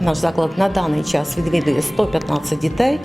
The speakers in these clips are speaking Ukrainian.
Наш заклад на даний час відвідує 115 дітей.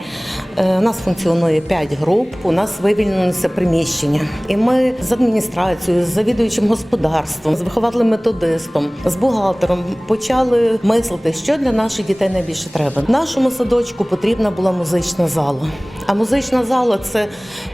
Е, У нас функціонує 5 груп. У нас вивільнилося приміщення. І ми з адміністрацією, з завідуючим господарством, з вихователем методистом, з бухгалтером почали мислити, що для наших дітей найбільше треба. Нашому садочку потрібна була музична зала. А музична зала це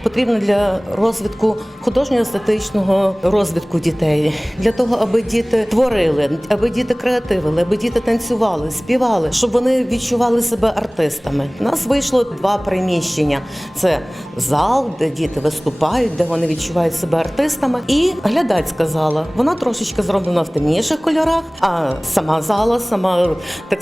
потрібно для розвитку художнього естетичного розвитку дітей, для того, аби діти творили, аби діти креативили, аби діти танцювали, співали, щоб вони відчували себе артистами. У нас вийшло два приміщення: це зал, де діти виступають, де вони відчувають себе артистами, і глядацька зала. Вона трошечки зроблена в темніших кольорах. А сама зала, сама так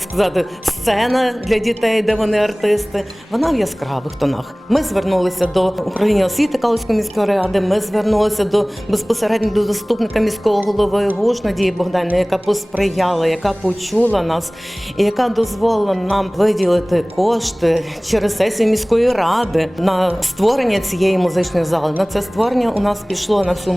сказати, сцена для дітей, де вони артисти, вона в яскравих тонах. Ми звернулися до управління освіти Калузької міської ради. Ми звернулися до безпосередньо до заступника міського голови Гуш Надії Богданівни, яка посприяла, яка почула нас і яка дозволила нам виділити кошти через сесію міської ради на створення цієї музичної зали. На це створення у нас пішло на всю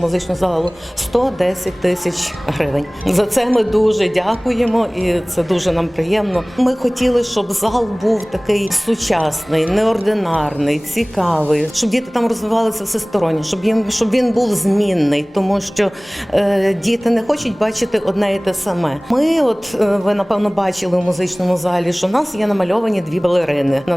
музичну залу 110 тисяч гривень. За це ми дуже дякуємо, і це дуже нам приємно. Ми хотіли, щоб зал був такий сучасний, неординарний, цікавий, щоб діти там розвивалися всесторонньо, щоб їм щоб він був змінний, тому що е, діти не хочуть бачити одне і те саме. Ми, от е, ви напевно бачили у музичному залі, що в нас є намальовані дві балерини. На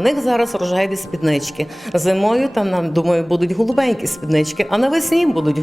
них зараз рожеві спіднички. Зимою там нам думаю будуть голубенькі спіднички, а навесні будуть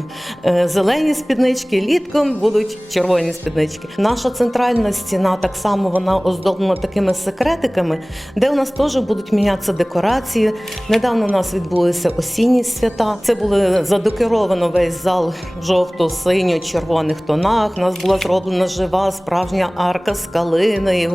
е, зелені спіднички, літком будуть червоні спіднички. Наша центральна стіна так само вона оздоблена такими секретиками, де у нас теж будуть мінятися декорації. Недавно у нас відбулися осінні свята. Це були задекоровано весь зал жовто-синьо-червоних тонах. У нас була зроблена жива справжня арка з калини і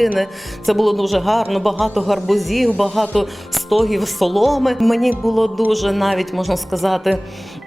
горобини. Це було дуже гарно, багато гарбузів, багато стогів соломи. Мені було дуже навіть можна сказати,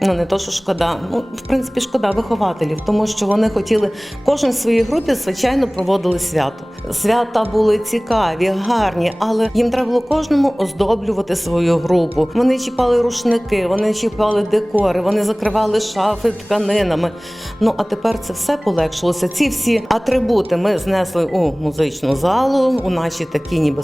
ну не то, що шкода. Ну, в принципі, шкода вихователів, тому що вони хотіли кожен в своїй групі, звичайно, проводили свято. Свята були цікаві, гарні, але їм треба було кожному оздоблювати свою групу. Вони чіпали рушники, вони чіпали декори, вони закривали шафи тканинами. Ну а тепер це все полегшилося. Ці всі атрибути ми знесли у музичну залу, у наші такі ніби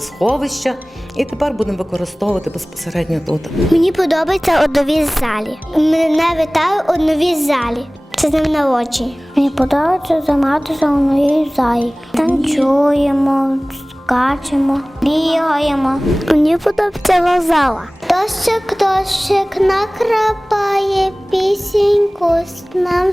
сховища, і тепер будемо використовувати безпосередньо тут. Мені подобається у новій залі. Мене вітаю у новій залі. Це з ним народження. Мені подобається займатися у новій залі. Танцюємо, скачемо, бігаємо. Мені подобається зала. Дощик, дощик накрапає, пісеньку нам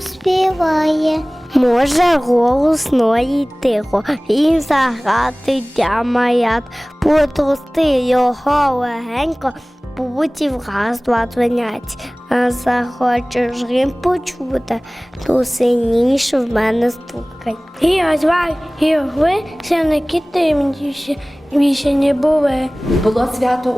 співає. Може голосно і тихо, і заграти для маят, потрусти його легенько, побуті враз два дзвенять. А захочеш рим почути, то сильніше в мене стукай. І озвай, і ви, сірники темніші, більше не були. Було свято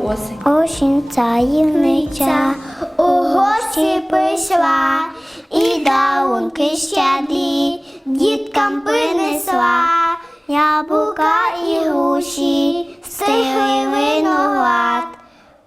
осень. Осінь таємниця у гості прийшла, і дарунки щедрі і груші, стигли виноград,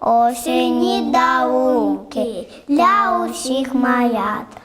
осінні дарунки для усіх малят.